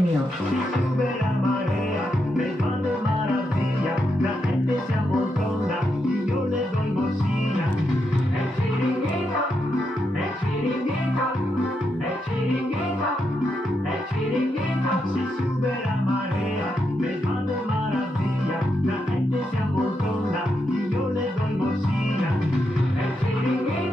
Suma tu premio.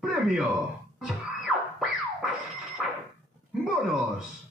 ¡Premio! ¡Bonos!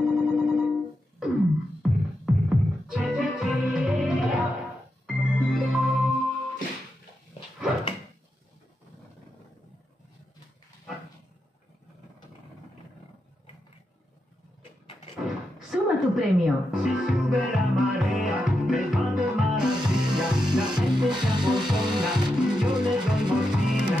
Suma tu premio. Si sube la marea, me de maravilla, la gente se amontona y yo le doy bocina.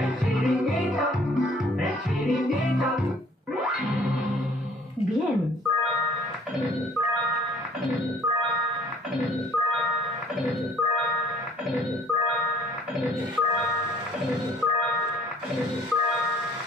El chiringuito, el chiringuito. Bien.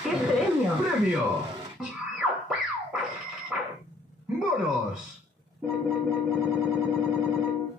¡Qué premio! ¡Premio! ¡Bonos!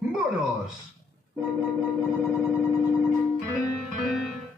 ¡Bonos!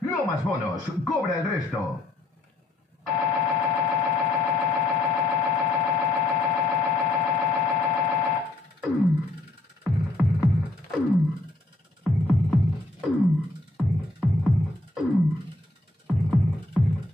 No más bonos, cobra el resto.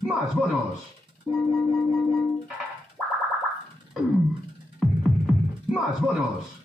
¡Más bonos! ¡Más bonos!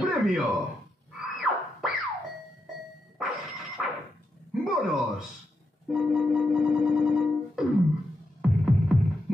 ¡Premio! ¡Bonos!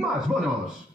¡Más bonos!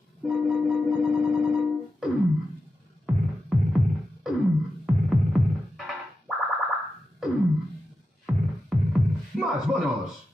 ¡Más bonos!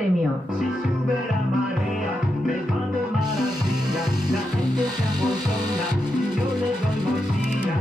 Premio. Si sube la marea, me va de maravilla, la gente se amontona y yo le doy bocina.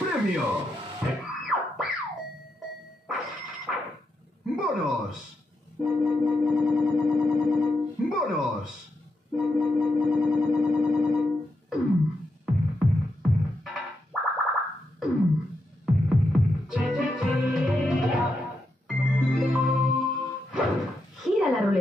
¡Premio!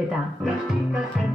大。嗯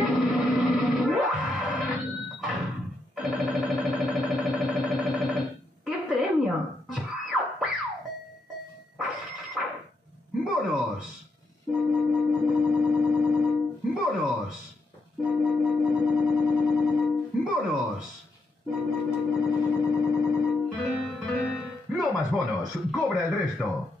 bonos, cobra el resto.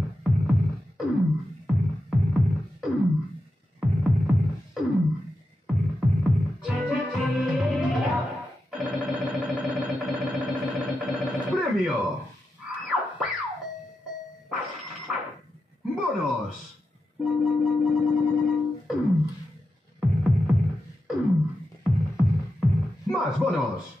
Más bonos.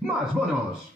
Más bonos.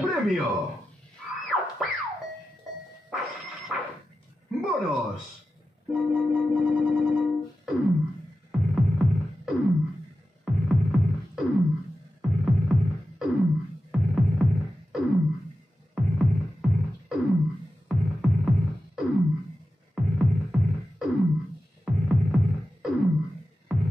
Premio.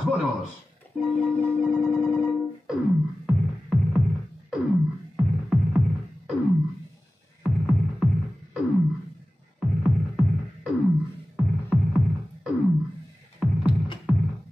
Más bonos.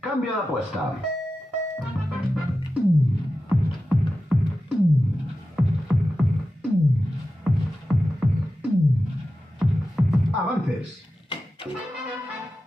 Cambio de apuesta. Avances.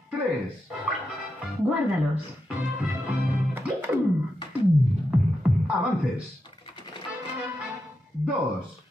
Tres. Guárdalos. Avances. Dos.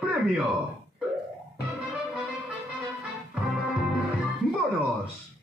Premio. Bonos.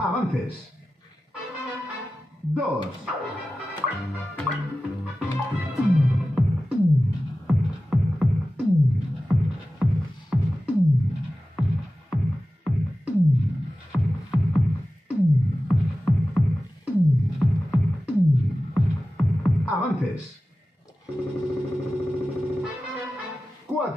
Avances. Dos.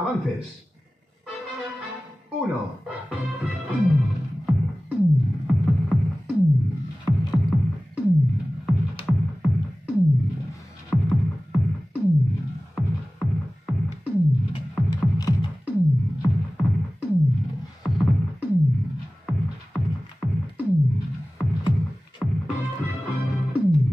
Avances. Uno.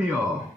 Premio.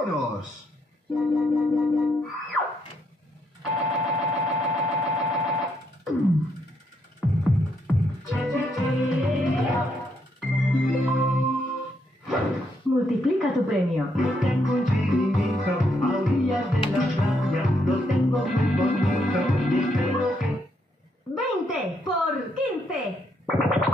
Seguros.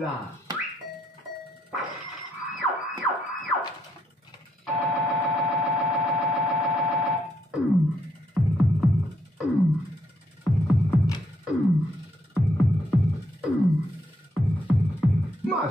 Más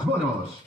bonos.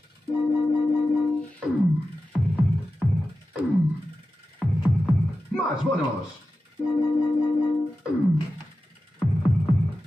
Más bonos.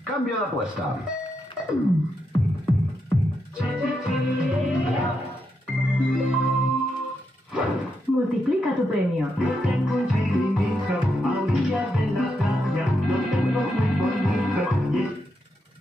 Cambio de apuesta. Triplica tu premio.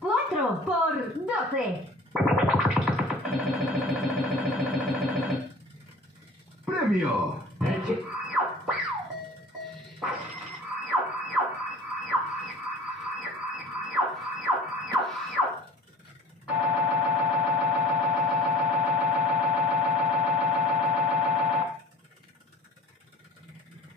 Cuatro por doce. Premio.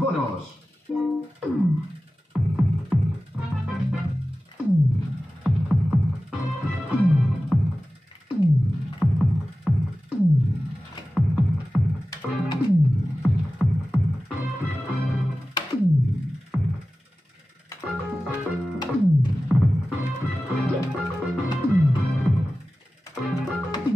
नमोस्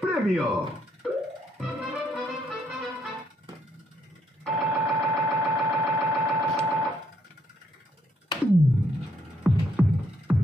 Premio.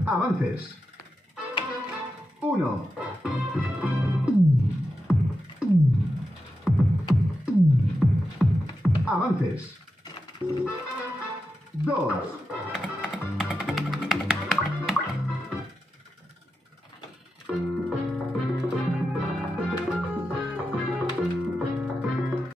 Avances. Uno.